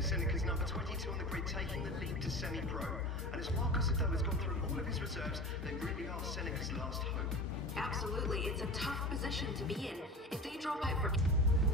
declares Seneca's number 22 on the grid taking the lead to semi-pro. And as Marcus Ado has gone through all of his reserves, they really are Seneca's last hope. Absolutely, it's a tough position to be in. If they drop out for...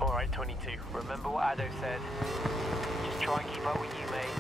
Alright, 22. Remember what Ado said. Just try and keep up with you, mate.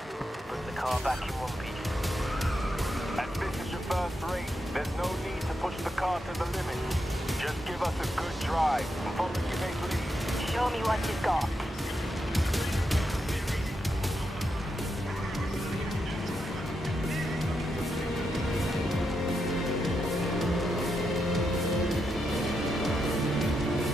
Bring the car back in one piece. As this is your first race, there's no need to push the car to the limit. Just give us a good drive and follow your mate lead. Show me what you've got.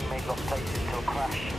Your teammate lost places a crash.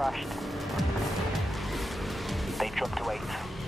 crashed. They dropped to eight.